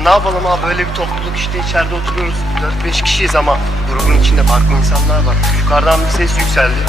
ne yapalım abi böyle bir topluluk işte içeride oturuyoruz 4-5 kişiyiz ama grubun içinde farklı insanlar var. Yukarıdan bir ses yükseldi.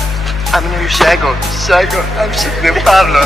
Eminem Şego, Şego, Emşikli Pablo.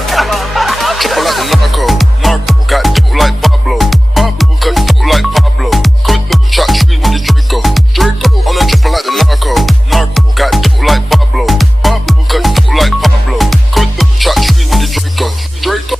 Triple like the narco, narco. Got dope like Pablo, Pablo. Cut dope like Pablo, cut dope. Shot tree with the Draco, Draco. On a triple like the narco, narco. Got dope like Pablo, Pablo. Cut dope like Pablo, cut dope. Shot tree with the Draco, Draco.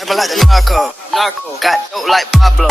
Never like the narco, narco. Got dope like Pablo,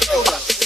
Draco.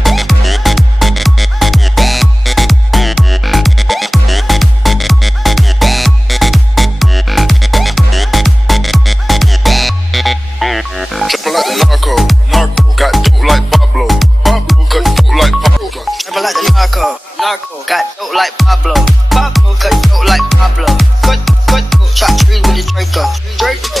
Triple like the narco, narco. Got dope like Pablo, Pablo. Cut dope like Pablo. Never like the narco, narco. Got dope like Pablo, Pablo. Cut dope like Pablo, cut cut dope. Shot trees with the Draco, Draco.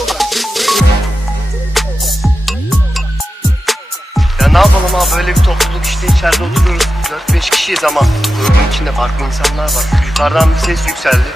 Ya ne yapalım abi böyle bir topluluk işte içeride oturuyoruz 4-5 kişiyiz ama grubun içinde farklı insanlar var. Yukarıdan bir ses yükseldi.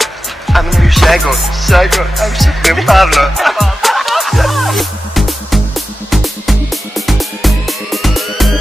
Eminem Şego, Şego, Emşikli Pablo. Thank you.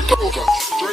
Break over.